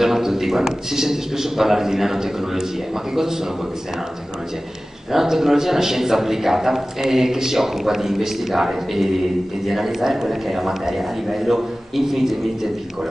Buongiorno a tutti, si sente spesso parlare di nanotecnologie, ma che cosa sono poi queste nanotecnologie? La nanotecnologia è una scienza applicata eh, che si occupa di investigare e, e, di analizzare quella che è la materia a livello infinitamente piccolo.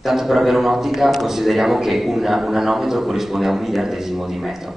Tanto per avere un'ottica, consideriamo che un, un nanometro corrisponde a un miliardesimo di metro,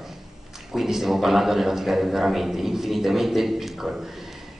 quindi stiamo parlando nell'ottica del veramente infinitamente piccolo.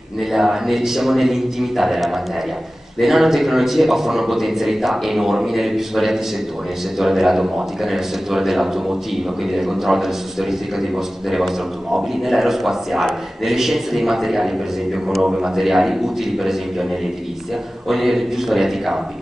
Nella, nel, siamo nell'intimità della materia. Le nanotecnologie offrono potenzialità enormi nei più svariati settori, nel settore della domotica, nel settore dell'automotivo, quindi del controllo della sostituistica delle vostre automobili, nell'aerospaziale, nelle scienze dei materiali, per esempio con nuovi materiali utili per esempio nell'edilizia o nei più svariati campi.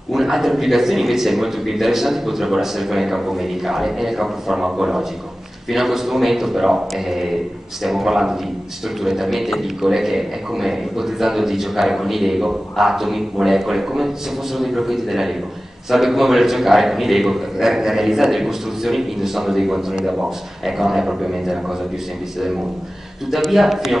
Un, altre applicazioni invece molto più interessanti potrebbero essere quelle nel campo medicale e nel campo farmacologico. Fino a questo momento però eh, stiamo parlando di strutture talmente piccole che è come ipotizzando di giocare con i Lego, atomi, molecole, come se fossero dei blocchetti della Lego. Sarebbe come voler giocare con i Lego, realizzare delle costruzioni indossando dei controlli da box. Ecco, non è propriamente la cosa più semplice del mondo. Tuttavia, fino a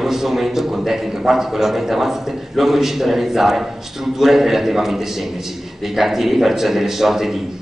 questo momento, con tecniche particolarmente avanzate, l'uomo è riuscito a realizzare strutture relativamente semplici, dei cantilever, cioè delle sorte di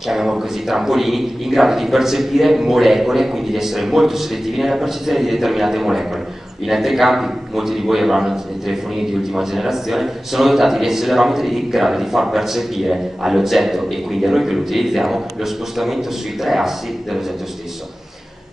chiamiamolo così, trampolini, in grado di percepire molecole, quindi di essere molto selettivi nella percezione di determinate molecole. In altri campi, molti di voi avranno dei telefonini di ultima generazione, sono dotati di accelerometri in grado di far percepire all'oggetto e quindi a noi che lo utilizziamo lo spostamento sui tre assi dell'oggetto stesso.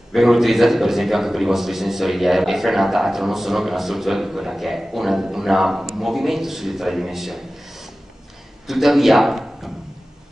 Vengono utilizzati per esempio anche per i vostri sensori di aereo e frenata, altro non sono che una struttura di quella che è un movimento sulle tre dimensioni. Tuttavia,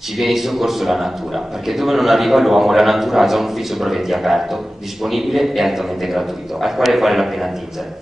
ci viene in soccorso la natura, perché dove non arriva l'uomo la natura ha già un ufficio brevetti aperto, disponibile e altamente gratuito, al quale vale la pena attingere.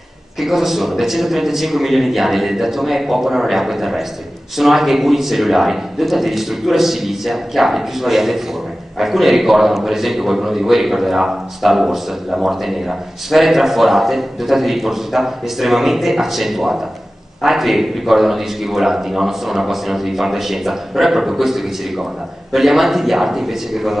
Che cosa sono? Da 135 milioni di anni le datomee popolano le acque terrestri. Sono alghe unicellulari, dotate di struttura silicea che ha le più svariate forme. Alcune ricordano, per esempio qualcuno di voi ricorderà Star Wars, la morte nera, sfere traforate dotate di porosità estremamente accentuata. Altri ricordano dischi volanti, no? non sono un appassionato di fantascienza, però è proprio questo che ci ricorda. Per gli amanti di arte invece che cosa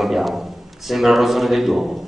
abbiamo? Sembra il rosone del Duomo.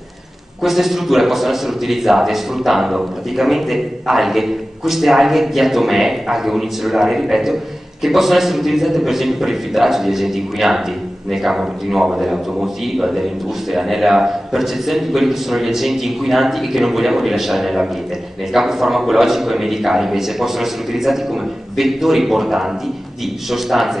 Queste strutture possono essere utilizzate sfruttando praticamente alghe, queste alghe diatomee, alghe unicellulari, ripeto, che possono essere utilizzate per esempio per il filtraggio di agenti inquinanti, nel campo di nuovo dell'automotiva, dell'industria, nella percezione di quelli che sono gli agenti inquinanti e che non vogliamo rilasciare nell'ambiente. Nel campo farmacologico e medicale invece possono essere utilizzati come vettori portanti di sostanze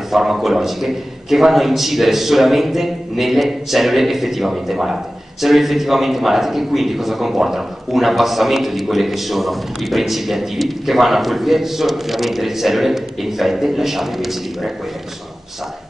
farmacologiche che vanno a incidere solamente nelle cellule effettivamente malate. Cellule effettivamente malate che quindi cosa comportano? Un abbassamento di quelli che sono i principi attivi che vanno a colpire solamente le cellule infette lasciando invece libere quelle che sono sane.